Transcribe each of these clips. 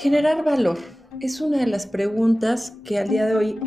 Generar valor es una de las preguntas que al día de hoy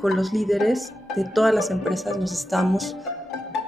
con los líderes de todas las empresas nos estamos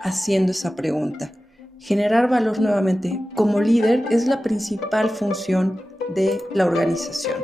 haciendo esa pregunta. Generar valor nuevamente como líder es la principal función de la organización.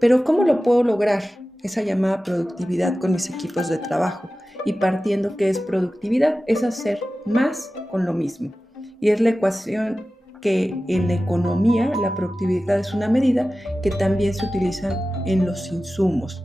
Pero ¿cómo lo puedo lograr? Esa llamada productividad con mis equipos de trabajo. Y partiendo que es productividad, es hacer más con lo mismo. Y es la ecuación que en la economía la productividad es una medida que también se utiliza en los insumos.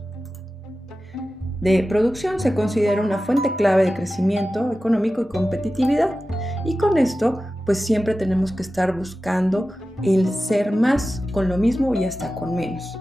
De producción se considera una fuente clave de crecimiento económico y competitividad y con esto pues siempre tenemos que estar buscando el ser más con lo mismo y hasta con menos.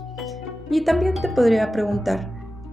Y también te podría preguntar,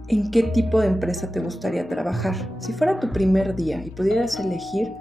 ¿en qué tipo de empresa te gustaría trabajar? Si fuera tu primer día y pudieras elegir,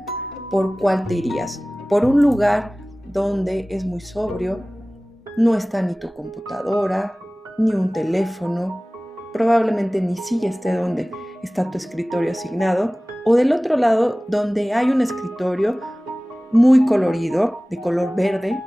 ¿por cuál te irías? ¿Por un lugar donde es muy sobrio, no está ni tu computadora, ni un teléfono, probablemente ni sigue esté donde está tu escritorio asignado, o del otro lado donde hay un escritorio muy colorido, de color verde,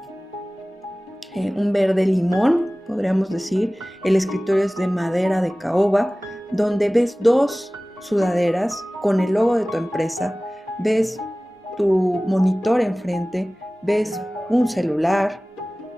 eh, un verde limón, podríamos decir, el escritorio es de madera de caoba, donde ves dos sudaderas con el logo de tu empresa, ves tu monitor enfrente, ves un celular,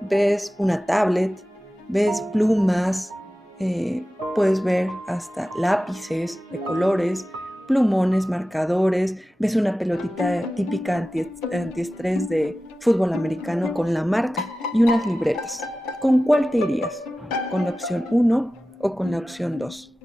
ves una tablet, ves plumas, eh, puedes ver hasta lápices de colores, plumones, marcadores, ves una pelotita típica antiestrés de fútbol americano con la marca y unas libretas. ¿Con cuál te irías? ¿Con la opción 1 o con la opción 2?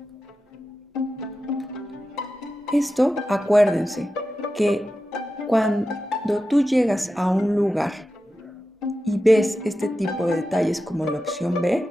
Esto, acuérdense que cuando tú llegas a un lugar y ves este tipo de detalles como la opción B,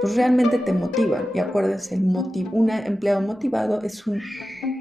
pues realmente te motivan. Y acuérdense, el un empleado motivado es un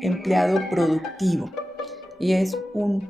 empleado productivo y es un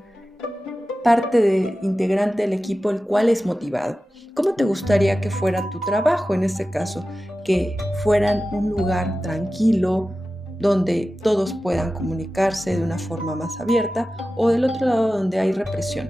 parte de integrante del equipo el cual es motivado. ¿Cómo te gustaría que fuera tu trabajo en este caso? Que fueran un lugar tranquilo, donde todos puedan comunicarse de una forma más abierta o del otro lado donde hay represión.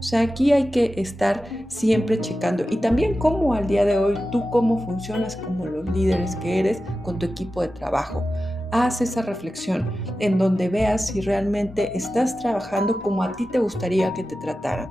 O sea, aquí hay que estar siempre checando y también cómo al día de hoy tú cómo funcionas como los líderes que eres con tu equipo de trabajo. Haz esa reflexión en donde veas si realmente estás trabajando como a ti te gustaría que te trataran.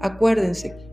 Acuérdense,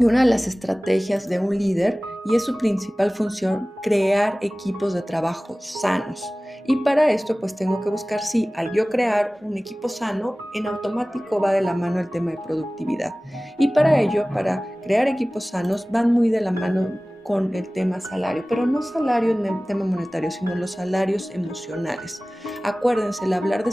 una de las estrategias de un líder y es su principal función crear equipos de trabajo sanos. Y para esto pues tengo que buscar si al yo crear un equipo sano, en automático va de la mano el tema de productividad. Y para ello, para crear equipos sanos, van muy de la mano con el tema salario, pero no salario en el tema monetario, sino los salarios emocionales. Acuérdense, el hablar de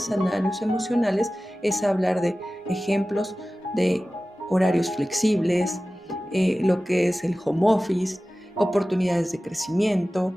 salarios emocionales es hablar de ejemplos de horarios flexibles, eh, lo que es el home office, oportunidades de crecimiento,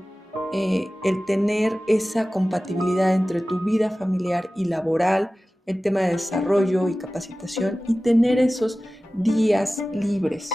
eh, el tener esa compatibilidad entre tu vida familiar y laboral, el tema de desarrollo y capacitación y tener esos días libres,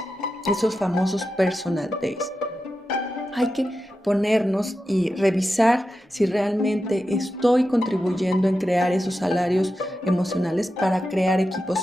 esos famosos personal days. Hay que ponernos y revisar si realmente estoy contribuyendo en crear esos salarios emocionales para crear equipos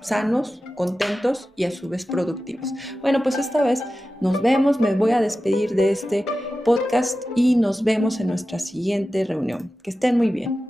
sanos, contentos y a su vez productivos. Bueno, pues esta vez nos vemos, me voy a despedir de este podcast y nos vemos en nuestra siguiente reunión. Que estén muy bien.